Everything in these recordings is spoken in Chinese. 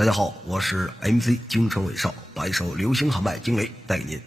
大家好，我是 MC 京城伟少，把一首《流星喊麦惊雷》带给您。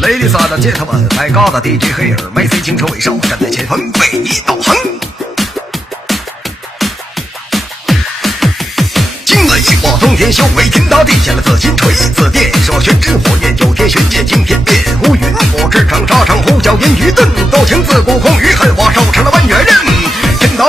Ladies and gentlemen，麦嘎的 DJ 黑尔，MC 京城伟少站在前方为你导航。惊雷一画通天修为，天塌地陷了自心锤。此电射玄真火焰，九天玄剑惊天变。乌云我驰骋沙场，呼啸烟雨顿，刀枪自古空余恨，化手。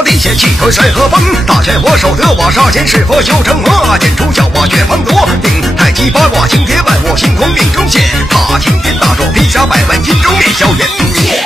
地血气吞山河崩，大权我手得我杀仙，是佛修成魔，剑出鞘我血方多，定太极八卦星叠万我星空命中现，踏青天大壮劈杀百万阴中灭硝烟，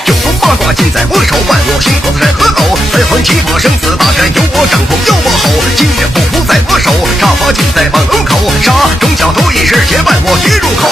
九宫八卦尽在我手，万我星河山河抖，三魂七魄生死大权由我掌控由我吼，金月虎符在我手，杀伐尽在蟒龙口，杀中小头一时血万我一入口，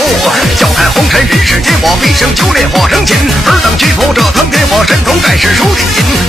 笑看红尘人世间我毕生修炼化成金，尔等屈服这苍天我神通盖世数第一，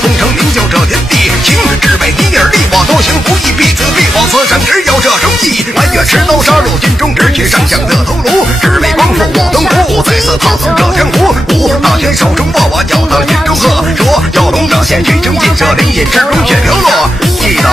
多行不义必死必我，此生只有这忠义。弯月持刀杀入军中，直取上将的头颅，只为光复我东吴，再次踏足这江湖。五大权手中握，我叫他云中鹤，说要龙掌剑去征尽这灵隐之中，血流落。记得